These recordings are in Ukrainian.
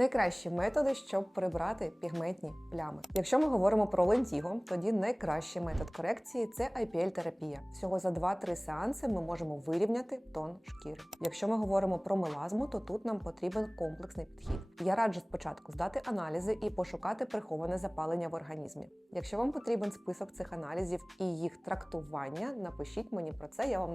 Найкращі методи, щоб прибрати пігментні плями. Якщо ми говоримо про лентіго, тоді найкращий метод корекції це IPL-терапія. Всього за 2-3 сеанси ми можемо вирівняти тон шкіри. Якщо ми говоримо про мелазму, то тут нам потрібен комплексний підхід. Я раджу спочатку здати аналізи і пошукати приховане запалення в організмі. Якщо вам потрібен список цих аналізів і їх трактування, напишіть мені про це, я вам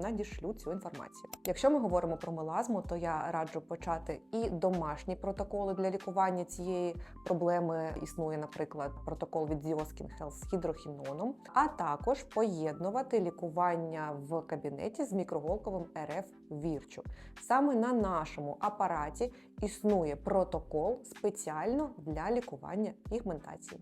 надішлю цю інформацію. Якщо ми говоримо про мелазму, то я раджу почати і домашні протоколи для лікування цієї проблеми. Існує, наприклад, протокол від Zioskin Health з гідрохіноном, а також поєднувати лікування в кабінеті з мікроголковим РФ Вірчу. Саме на нашому апараті існує протокол спеціально для лікування пігментації.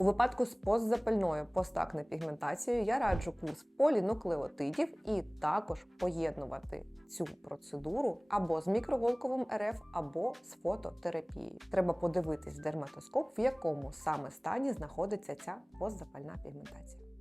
У випадку з постзапальною постакне пігментацією я раджу курс полінуклеотидів і також поєднувати цю процедуру або з мікроголковим РФ, або з фототерапією. Треба подивитись дерматоскоп, в якому саме стані знаходиться ця постзапальна пігментація.